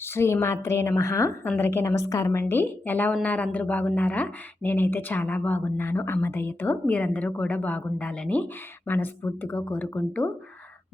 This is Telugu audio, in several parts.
శ్రీమాత్రే నమ. అందరికీ నమస్కారం అండి ఎలా ఉన్నారు? అందరూ బాగున్నారా? నేనైతే చాలా బాగున్నాను. అమ్మదయ్యతో మీరందరూ కూడా బాగుండాలని మనస్ఫూర్తిగా కోరుకుంటూ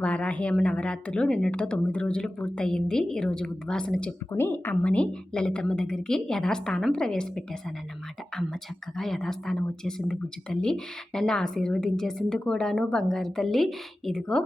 వారాహ్యమ నవరాత్రులు నిన్నటితో తొమ్మిది రోజులు పూర్తయింది. ఈరోజు ఉద్వాసన చెప్పుకుని అమ్మని లలితమ్మ దగ్గరికి యథాస్థానం ప్రవేశపెట్టేశానన్నమాట. అమ్మ చక్కగా యథాస్థానం వచ్చేసింది బుజ్జి తల్లి. నన్ను ఆశీర్వదించేసింది కూడాను బంగారు తల్లి. ఇదిగో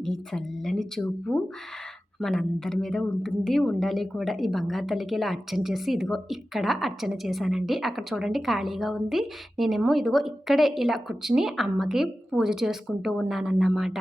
ఈ చల్లని చూపు. మనందరి మీద ఉంటుంది ఉండాలి కూడా. ఈ బంగారు తల్లికి ఇలా అర్చన చేసి ఇదిగో ఇక్కడ అర్చన చేశానండి. అక్కడ చూడండి ఖాళీగా ఉంది. నేనేమో ఇదిగో ఇక్కడే ఇలా కూర్చుని అమ్మకి పూజ చేసుకుంటూ ఉన్నానన్నమాట.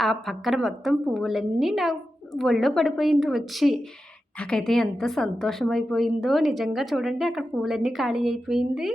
ఆ పక్కన మొత్తం పువ్వులన్నీ నా ఒళ్ళో పడిపోయింది వచ్చి. నాకైతే ఎంత సంతోషమైపోయిందో. నిజంగా చూడండి అక్కడ పూలన్నీ ఖాళీ అయిపోయింది.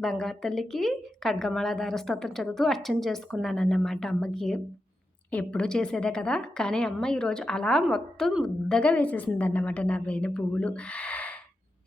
బంగారు తల్లికి ఖడ్గమాళాధార స్తోత్రం చదువుతూ అర్చన చేసుకున్నాను అన్నమాట అమ్మకి. ఎప్పుడూ చేసేదే కదా. కానీ అమ్మ ఈరోజు అలా మొత్తం ముద్దగా వేసేసింది అన్నమాట నా పైన పువ్వులు.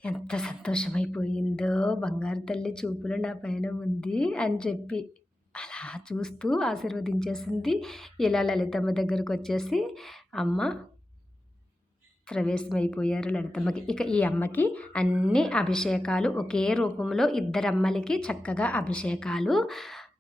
ఎంత సంతోషమైపోయిందో బంగారు తల్లి చూపులు నా పైన ఉంది అని చెప్పి అలా చూస్తూ ఆశీర్వదించేసింది. ఇలా లలితమ్మ దగ్గరకు వచ్చేసి అమ్మ ప్రవేశమైపోయారు లలితమ్మకి. ఇక ఈ అమ్మకి అన్ని అభిషేకాలు ఒకే రూపంలో ఇద్దరు అమ్మలకి చక్కగా అభిషేకాలు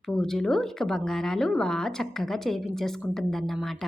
పూజలు ఇక బంగారాలు వా చక్కగా చేయించేసుకుంటుందన్నమాట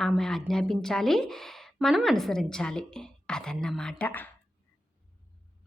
ఆమె ఆజ్ఞాపించాలి మనం అనుసరించాలి అదన్నమాట.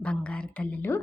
బంగారు తల్లులు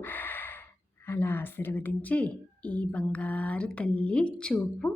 అలా ఆశీర్వదించి ఈ బంగారు తల్లి చూపు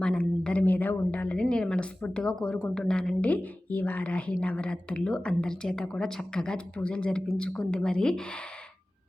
మనందరి మీద ఉండాలని నేను మనస్ఫూర్తిగా కోరుకుంటున్నానండి. ఈ వారాహి నవరాత్రులు అందరి చేత కూడా చక్కగా పూజలు జరిపించుకుంది మరి.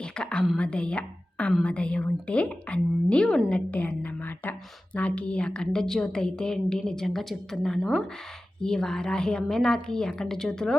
ఇక అమ్మదయ్య అమ్మదయ ఉంటే అన్నీ ఉన్నట్టే అన్నమాట. నాకు ఈ అఖండ జ్యోతి అయితే అండి నిజంగా చెప్తున్నాను. ఈ వారాహి అమ్మే నాకు ఈ అఖండ జ్యోతిలో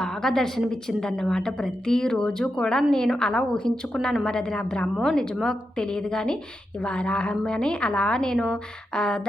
బాగా దర్శనమిచ్చిందన్నమాట. ప్రతిరోజు కూడా నేను అలా ఊహించుకున్నాను. మరి అది నా బ్రహ్మో నిజమో తెలియదు కానీ ఈ వారాహమ్మని అలా నేను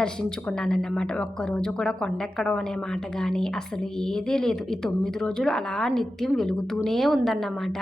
దర్శించుకున్నాను అన్నమాట ఒక్కరోజు కూడా కొండెక్కడం అనే మాట కానీ అసలు ఏదీ లేదు. ఈ తొమ్మిది రోజులు అలా నిత్యం వెలుగుతూనే ఉందన్నమాట.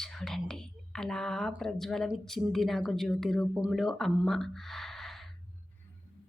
చూడండి. అలా ప్రజ్వలమిచ్చింది నాకు జ్యోతి రూపంలో అమ్మ.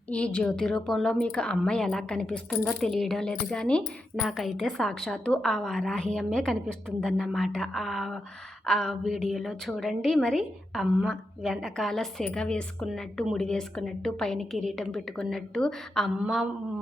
ఈ జ్యోతి రూపంలో మీకు అమ్మ ఎలా కనిపిస్తుందో తెలియడం లేదు కానీ నాకైతే సాక్షాత్తు ఆ వారాహి అమ్మే కనిపిస్తుందన్నమాట. ఆ ఆ వీడియోలో చూడండి. మరి అమ్మ వెనకాల సెగ వేసుకున్నట్టు ముడి వేసుకున్నట్టు పైన కిరీటం పెట్టుకున్నట్టు అమ్మ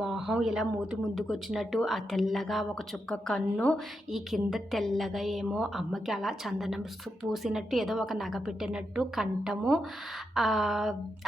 మొహం ఇలా మూతి ముందుకొచ్చినట్టు ఆ తెల్లగా ఒక చుక్క కన్ను ఈ కింద తెల్లగా ఏమో అమ్మకి అలా చందనం పూసినట్టు ఏదో ఒక నగ పెట్టినట్టు కంఠము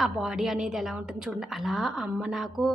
ఆ బాడీ అనేది ఎలా ఉంటుంది చూడండి. అలా అమ్మ నాకు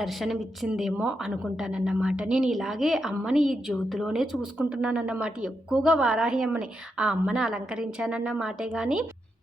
దర్శనం ఇచ్చిందేమో అనుకుంటానన్నమాట. నేను ఇలాగే అమ్మని ఈ జ్యోతిలోనే చూసుకుంటున్నానన్నమాట. ఎక్కువగా వారాహి అమ్మని. ఆ అమ్మను అలంకరించానన్న మాటే కానీ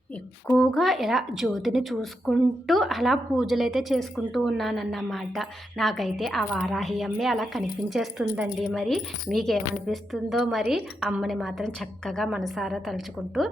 ఎక్కువగా ఇలా జ్యోతిని చూసుకుంటూ అలా పూజలు అయితే చేసుకుంటూ ఉన్నానన్నమాట నాకైతే ఆ వారాహి అమ్మే అలా కనిపించేస్తుందండి మరి. మీకేమనిపిస్తుందో మరి అమ్మని మాత్రం చక్కగా మనసారా తలుచుకుంటూ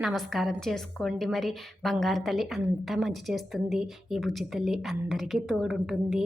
నమస్కారం చేసుకోండి మరి. బంగారు తల్లి అంతా మంచి చేస్తుంది. ఈ బుజ్జి తల్లి అందరికీ తోడుంటుంది.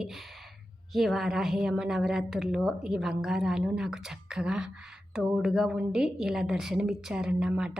ఈ వారాహి అమ్మ నవరాత్రుల్లో ఈ బంగారాలు నాకు చక్కగా తోడుగా ఉండి ఇలా దర్శనమిచ్చారన్నమాట.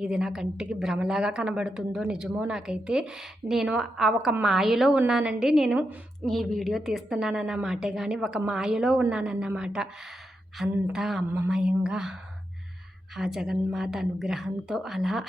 ఇది నా కంటికి భ్రమలాగా కనబడుతుందో నిజమో నాకైతే నేను ఆ ఒక మాయలో ఉన్నానండి. నేను ఈ వీడియో తీస్తున్నానన్న మాటే కానీ ఒక మాయలో ఉన్నానన్నమాట. అంతా అమ్మమయంగా ఆ జగన్మాత అనుగ్రహంతో అలా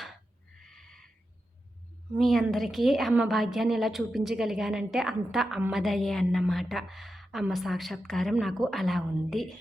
మీ అందరికీ అమ్మ భాగ్యాన్ని ఎలా చూపించగలిగానంటే అంత అమ్మదయ్యే అన్నమాట. అమ్మ సాక్షాత్కారం నాకు అలా ఉంది.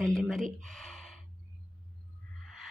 తల్లి మరి.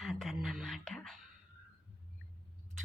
అదన్నమాట.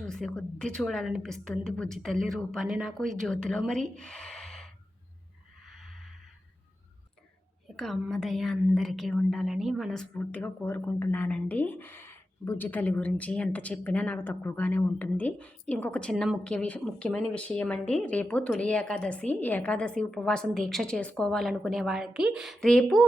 చూసే కొద్ది చూడాలనిపిస్తుంది బుజ్జి తల్లి రూపాన్ని నాకు ఈ జ్యోతిలో మరి. ఇక అమ్మదయ్య అందరికీ ఉండాలని మనస్ఫూర్తిగా కోరుకుంటున్నానండి. బుజ్జి తల్లి గురించి ఎంత చెప్పినా నాకు తక్కువగానే ఉంటుంది. ఇంకొక చిన్న ముఖ్య ముఖ్యమైన విషయం అండి రేపు తొలి ఏకాదశి. ఏకాదశి ఉపవాసం దీక్ష చేసుకోవాలనుకునే వాళ్ళకి రేపు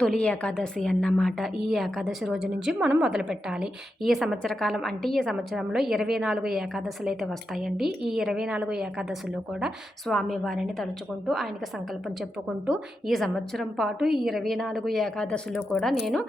తొలి ఏకాదశి అన్నమాట. ఈ ఏకాదశి రోజు నుంచి మనం మొదలు పెట్టాలి. ఈ సంవత్సర కాలం అంటే ఈ సంవత్సరంలో ఇరవై నాలుగు ఏకాదశులు అయితే వస్తాయండి. ఈ ఇరవై నాలుగు ఏకాదశిలో కూడా స్వామివారిని తలుచుకుంటూ ఆయనకి సంకల్పం చెప్పుకుంటూ ఈ సంవత్సరం పాటు ఈ ఇరవై నాలుగు ఏకాదశిలో కూడా నేను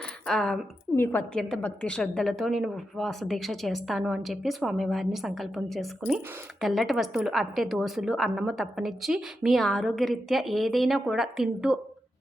మీకు అత్యంత భక్తి శ్రద్ధలతో నేను ఉపవాస దీక్ష చేస్తాను అని చెప్పి స్వామివారిని సంకల్పం చేసుకుని తెల్లటి వస్తువులు అంటే దోశలు అన్నము తప్పనిచ్చి మీ ఆరోగ్యరీత్యా ఏదైనా కూడా తింటూ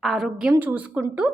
ఆరోగ్యం చూసుకుంటూ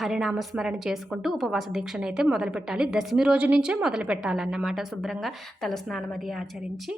హరినామస్మరణ చేసుకుంటూ ఉపవాస దీక్షను అయితే మొదలు పెట్టాలి దశమి రోజు నుంచే మొదలు పెట్టాలన్నమాట శుభ్రంగా తలస్నానం అది ఆచరించి.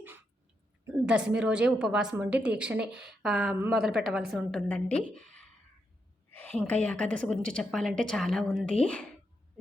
దశమి రోజే ఉపవాసం ఉండి దీక్షని మొదలు పెట్టవలసి ఉంటుందండి. ఇంకా ఏకాదశి గురించి చెప్పాలంటే చాలా ఉంది.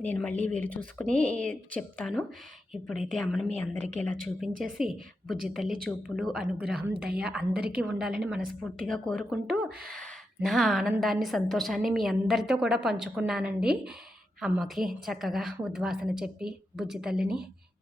నేను మళ్ళీ వీలు చూసుకుని చెప్తాను. ఇప్పుడైతే అమ్మను మీ అందరికీ ఇలా చూపించేసి బుజ్జి తల్లి చూపులు అనుగ్రహం దయ అందరికీ ఉండాలని మనస్ఫూర్తిగా కోరుకుంటూ నా ఆనందాన్ని సంతోషాన్ని మీ అందరితో కూడా పంచుకున్నానండి. అమ్మకి చక్కగా ఉద్వాసన చెప్పి బుజ్జి తల్లిని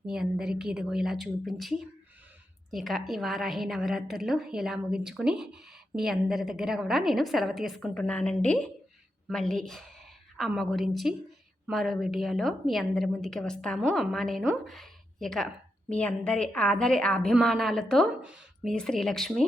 మీ అందరికీ ఇదిగో ఇలా చూపించి ఇక ఈ వారాహి నవరాత్రులు ఇలా ముగించుకుని మీ అందరి దగ్గర కూడా నేను సెలవు తీసుకుంటున్నానండి. మళ్ళీ అమ్మ గురించి మరో వీడియోలో మీ అందరి ముందుకి వస్తాము. అమ్మ నేను ఇక మీ అందరి ఆదరి అభిమానాలతో మీ శ్రీలక్ష్మి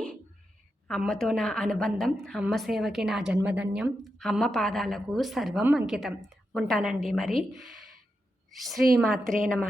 అమ్మతో నా అనుబంధం అమ్మ సేవకి నా జన్మధన్యం అమ్మ పాదాలకు సర్వం అంకితం. ఉంటానండి మరి. శ్రీమాత్రే నమ.